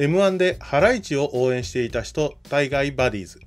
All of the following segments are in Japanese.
M1 でハライチを応援していた人、大概バディーズ。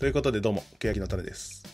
ということでどうも、欅の種です。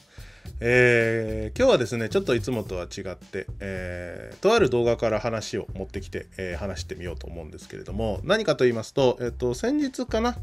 えー、今日はですね、ちょっといつもとは違って、えー、とある動画から話を持ってきて、えー、話してみようと思うんですけれども、何かと言いますと、えっ、と、先日かな、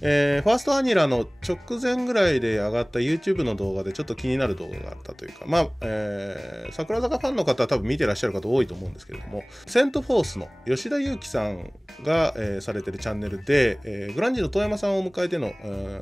えー、ファーストアニラの直前ぐらいで上がった YouTube の動画でちょっと気になる動画があったというか、まあ、えー、桜坂ファンの方は多分見てらっしゃる方多いと思うんですけれども、セントフォースの吉田裕樹さんが、えー、されてるチャンネルで、えー、グランジの遠山さんを迎えての、え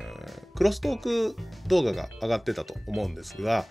ー、クロストーク動画が上がってたと思うんですですが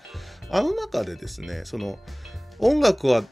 あの中でですねその音楽は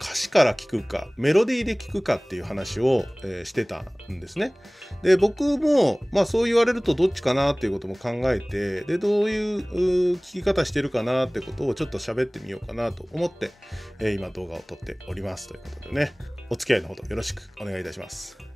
歌詞から聴くかメロディーで聴くかっていう話を、えー、してたんですね。で僕も、まあ、そう言われるとどっちかなっていうことも考えてでどういう聴き方してるかなってことをちょっと喋ってみようかなと思って、えー、今動画を撮っておりますということでねお付き合いのほどよろしくお願いいたします。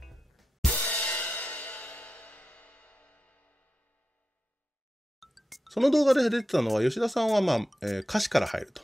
その動画で出てたのは、吉田さんは、まあ、えー、歌詞から入ると。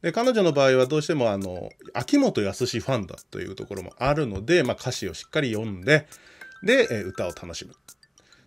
で、彼女の場合はどうしても、あの、秋元康ファンだというところもあるので、まあ、歌詞をしっかり読んで、で、えー、歌を楽しむ。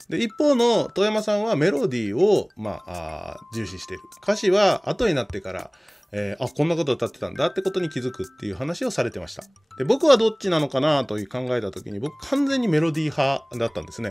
で、一方の遠山さんはメロディーを、まあ、あ重視している。歌詞は後になってから、えー、あ、こんなこと歌ってたんだってことに気づくっていう話をされてました。で、僕はどっちなのかなという考えた時に、僕完全にメロディー派だったんですね。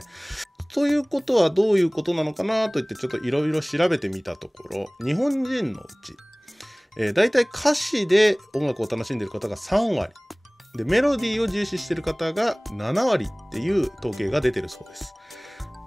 ということはどういうことなのかなといってちょっといろいろ調べてみたところ日本人のうち、えー、大体歌詞で音楽を楽しんでいる方が3割でメロディーを重視している方が7割っていう統計が出てるそうです。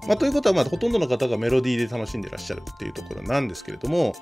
まあ、ということはまあほとんどの方がメロディーで楽しんでらっしゃるっていうところなんですけれども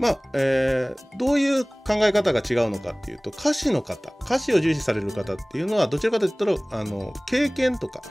まあ、えー、どういう考え方が違うのかっていうと歌詞の方歌詞を重視される方っていうのはどちらかといったらあの経験とか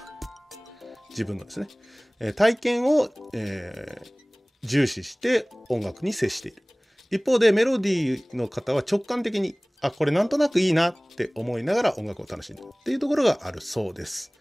自分のですね、え体験を、えー、重視して音楽に接している。一方でメロディーの方は直感的に、あ、これなんとなくいいなって思いながら音楽を楽しんでっていうところがあるそうです。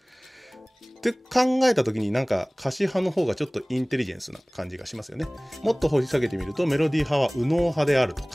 って考えた時になんか歌詞派の方がちょっとインテリジェンスな感じがしますよね。もっと掘り下げてみるとメロディー派は右脳派であるとか、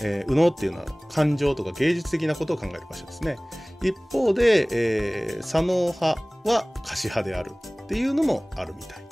えー、右脳っていうのは感情とか芸術的なことを考える場所ですね。一方で、えー、左脳派は歌詞派であるっていうのもあるみたい。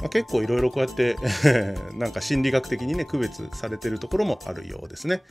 まあ、結構いろいろこうやって なんか心理学的にね区別されてるところもあるようですね。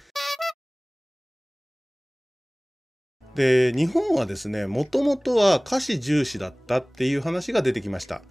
で日本はですねもともとは歌詞重視だったっていう話が出てきました。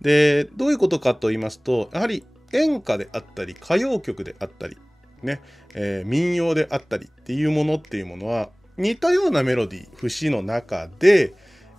でどういうことかと言いますとやはり演歌であったり歌謡曲であったりね、えー、民謡であったりっていうものっていうものは似たようなメロディー節の中で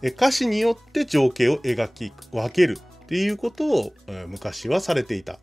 歌詞によって情景を描き分けるっていうことを昔はされていた。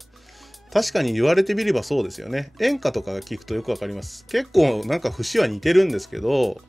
確かに言われてみればそうですよね。演歌とかが聞くとよくわかります。結構なんか節は似てるんですけど、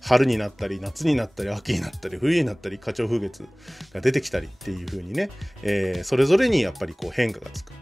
春になったり夏になったり秋になったり冬になったり花鳥風月が出てきたりっていう風にね、えー、それぞれにやっぱりこう変化がつく。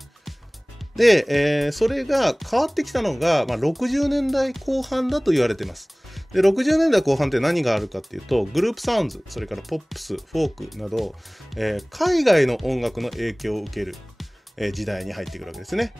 で、えー、それが変わってきたのが、まあ、60年代後半だと言われてます。で、60年代後半って何があるかっていうと、グループサウンズ、それからポップス、フォークなど、えー、海外の音楽の影響を受ける、えー、時代に入ってくるわけですね。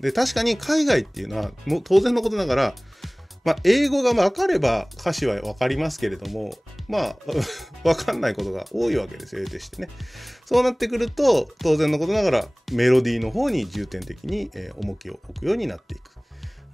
で、確かに海外っていうのは、もう当然のことながら、まあ、英語が分かれば歌詞は分かりますけれども、まあ、分かんないことが多いわけですよ、得てしてね。そうなってくると、当然のことながら、メロディーの方に重点的に、え重きを置くようになっていく。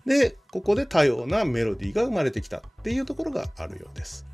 で、ここで多様なメロディーが生まれてきたっていうところがあるようです。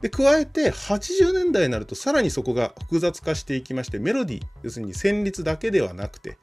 で、加えて80年代になるとさらにそこが複雑化していきまして、メロディー、要するに旋律だけではなくて、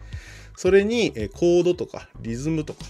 それにコードとかリズムとか、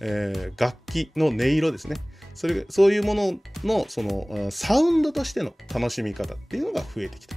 えー、楽器の音色ですね。それそういうもののそのサウンドとしての楽しみ方っていうのが増えてきた。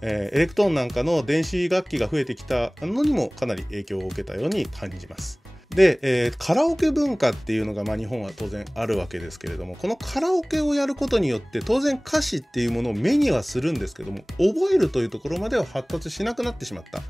えー、エレクトーンなんかの電子楽器が増えてきたのにもかなり影響を受けたように感じます。で、えー、カラオケ文化っていうのが、まあ、日本は当然あるわけですけれどもこのカラオケをやることによって当然歌詞っていうものを目にはするんですけども覚えるというところまでは発達しなくなってしまった、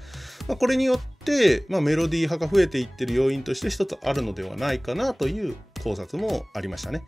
まあ、これによって、まあ、メロディー派が増えていってる要因として一つあるのではないかなという考察もありましたね。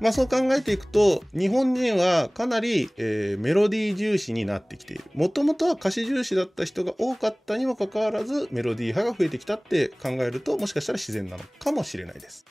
まあ、そう考えていくと日本人はかなり、えー、メロディー重視になってきているもともとは歌詞重視だった人が多かったにもかかわらずメロディー派が増えてきたって考えるともしかしたら自然なのかもしれないです。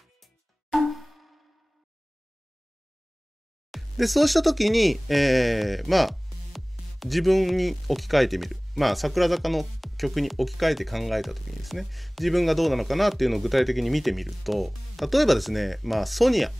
でそうした時に、えー、まあ自分に置き換えてみるまあ桜坂の曲に置き換えて考えた時にですね自分がどうなのかなっていうのを具体的に見てみると例えばですねまあソニア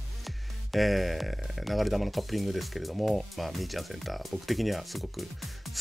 えー、流れ玉のカップリングですけれども、まあ、みーちゃんセンター僕的にはすごく好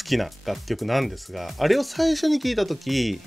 きな楽曲なんですがあれを最初に聞いた時、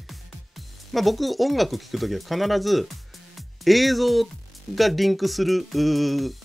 まあ、僕音楽聴く時は必ず映像がリンクする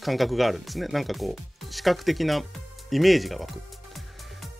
感覚があるんですね。なんかこう視覚的なイメージが湧く。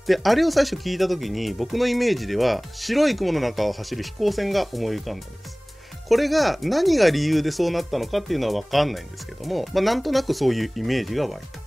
であれを最初聞いた時に僕のイメージでは白い雲の中を走る飛行船が思い浮かんだんですこれが何が理由でそうなったのかっていうのは分かんないんですけども、まあ、なんとなくそういうイメージが湧いた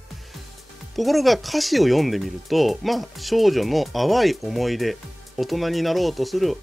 ところが歌詞を読んでみるとまあ少女の淡い思い出大人になろうとする、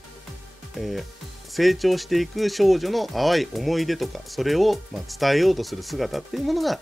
えー、成長していく少女の淡い思い出とかそれをま伝えようとする姿っていうものが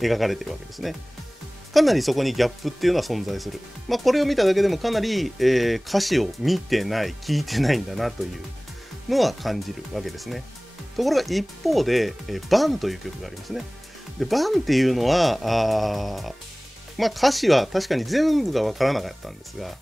描かれてるわけですね。かなりそこにギャップっていうのは存在する。まあ、これを見ただけでもかなり、えー、歌詞を見てない聞いてないんだなというのは感じるわけですね。ところが一方で、えー、バンという曲がありますね。でバンっていうのはあまあ、歌詞は確かに全部が分からなかったんですが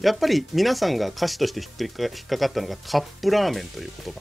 やっぱり皆さんが歌詞として引っかかったのがカップラーメンという言葉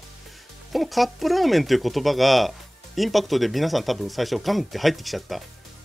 このカップラーメンという言葉がインパクトで皆さん多分最初ガンって入ってきちゃった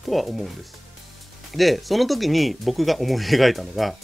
とは思うんですでその時に僕が思い描いたのが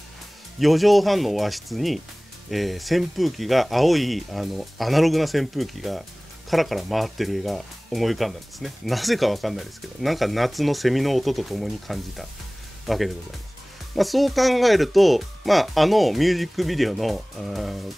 4畳半の和室にえー、扇風機が青いあのアナログな扇風機がカラカラ回ってる絵が思い浮かんだんですね。なぜかわかんないですけどなんか夏のセミの音とともに感じたわけでございます、まあ、そう考えると、まあ、あのミュージックビデオの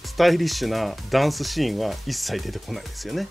スタイリッシュなダンスシーンは一切出てこないですよね、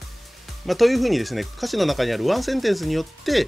まあ、というふうにですね歌詞の中にあるワンセンテンスによって、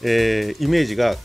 えー、イメージが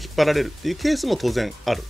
引っ張られるっていうケースも当然ある。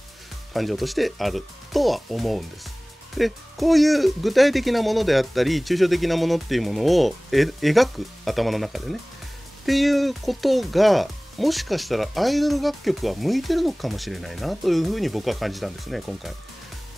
感情としてあるとは思うんです。でこういう具体的なものであったり抽象的なものっていうものを描く頭の中でね。っていうことがもしかしたらアイドル楽曲は向いてるのかもしれないなというふうに僕は感じたんですね今回。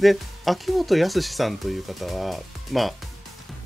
で秋元康さんという方はまあ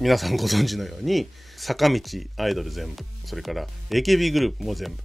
皆さんご存知のように坂道アイドル全部それから AKB グループも全部、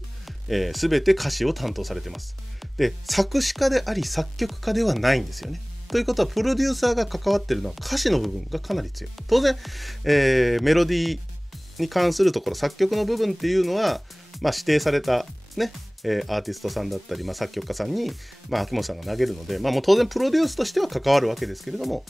えー、全て歌詞を担当されてます。で作詞家であり作曲家ではないんですよね。ということはプロデューサーが関わってるのは歌詞の部分がかなり強い当然、えー、メロディーに関するところ作曲の部分っていうのは、まあ、指定されたねえ、アーティストさんだったり、まあ、作曲家さんに、まあ、秋元さんが投げるので、まあ、もう当然プロデュースとしては関わるわけですけれども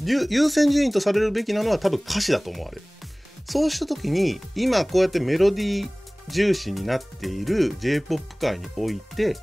優先順位とされるべきなのは多分歌詞だと思われるそうした時に今こうやってメロディ重視になっている J-POP 界において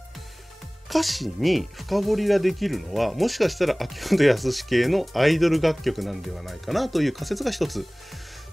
歌詞に深掘りができるのはもしかしたら秋元康系のアイドル楽曲なんではないかなという仮説が一つ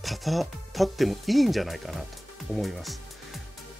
立ってもいいんじゃないかなと思います。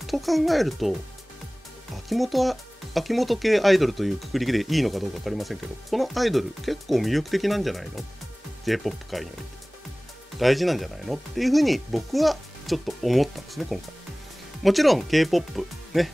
と考えると秋元は秋元系アイドルというくくりでいいのかどうか分かりませんけどこのアイドル結構魅力的なんじゃないの？J-POP 界において。大事なんじゃないの？っていうふうに僕はちょっと思ったんですね今回。もちろん K-POP ね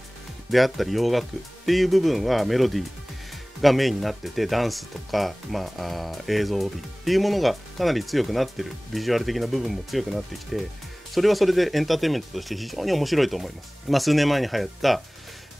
であったり洋楽っていう部分はメロディーがメインになっててダンスとか、まあ、映像美っていうものがかなり強くなってる。ビジュアル的な部分も強くなってきてそれはそれでエンターテインメントとして非常に面白いと思います、まあ、数年前に流行った、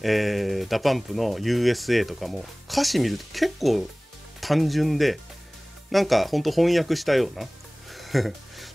えー、 DA PUMP の USA とかも歌詞見ると結構単純でなんかほんと翻訳したような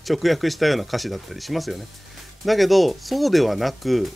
直訳したような歌詞だったりしますよね。だけどそうではなく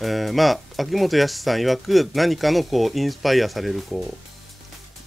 えー、まあ秋元康さん曰く何かのこうインスパイアされるこ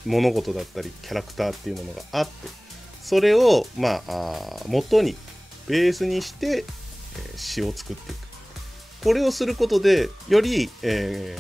う物事だったりキャラクターっていうものがあってそれをまあ元にベースにして、えー、詩を作っていく。これをすることでより、え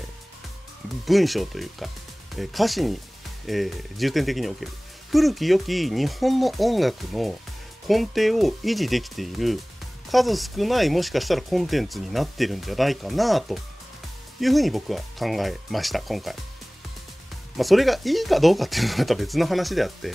ー、文章というか、えー、歌詞に、えー、重点的に置ける。古き良き日本の音楽の根底を維持できている数少ないもしかしたらコンテンツになってるんじゃないかなというふうに僕は考えました今回。まあ、それがいいかどうかっていうのはまた別の話であって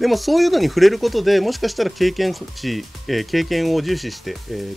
でもそういうのに触れることでもしかしたら経験値、えー、経験を重視して、え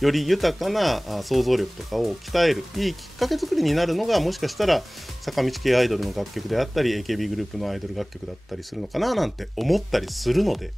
ー、より豊かな想像力とかを鍛えるいいきっかけ作りになるのがもしかしたら坂道系アイドルの楽曲であったり AKB グループのアイドル楽曲だったりするのかななんて思ったりするので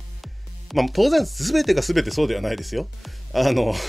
まあ、当然全てが全てそうではないですよ。あの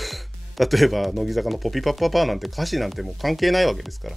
例えば乃木坂の「ポピパパパー」なんて歌詞なんてもう関係ないわけですから。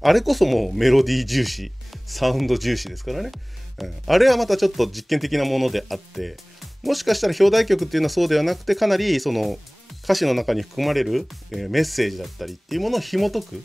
あれこそもうメロディー重視サウンド重視ですからね、うん、あれはまたちょっと実験的なものであってもしかしたら表題曲っていうのはそうではなくてかなりその歌詞の中に含まれる、えー、メッセージだったりっていうものを紐解く、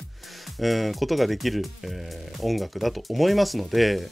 うん、ことができる、えー、音楽だと思いますので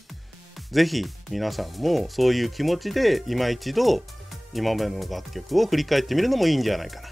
是非皆さんもそういう気持ちで今一度今までの楽曲を振り返ってみるのもいいんじゃないかな。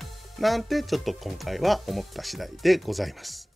なんてちょっと今回は思った次第でございます。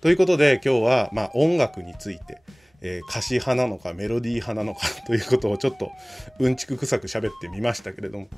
ということで今日はまあ音楽についてえー、歌詞派なのかメロディー派なのかということをちょっとうんちく臭く喋ってみましたけれども。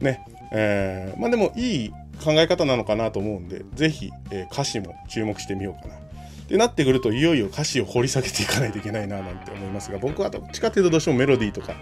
ね、えー、まあでもいい考え方なのかなと思うんで是非、えー、歌詞も注目してみようかな。ってなってくるといよいよ歌詞を掘り下げていかないといけないななんて思いますが僕はどっちかというとどうしてもメロディーとか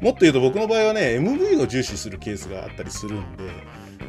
もっと言うと僕の場合はね MV を重視するケースがあったりするんで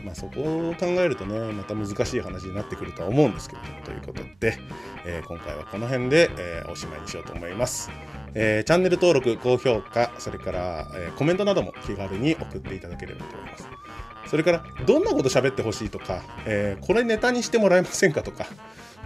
まあ、そこを考えるとねまた難しい話になってくるとは思うんですけどということで、えー、今回はこの辺で、えー、おしまいにしようと思います、えー、チャンネル登録高評価それから、えコメントなども気軽に送っていただければと思います。それからどんなこと喋ってほしいとか、えこれネタにしてもらえませんかとか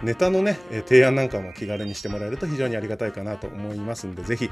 ネタのね提案なんかも気軽にしてもらえると非常にありがたいかなと思いますんで是非、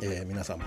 え皆さんも、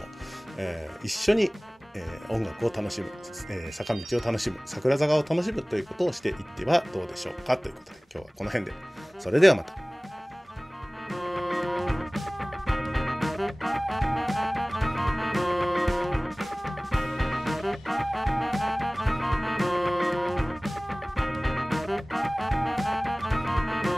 え一緒にえ、音楽を楽しむ、え、坂道を楽しむ桜坂を楽しむということをしていってはどうでしょうかということで今日はこの辺でそれではまた。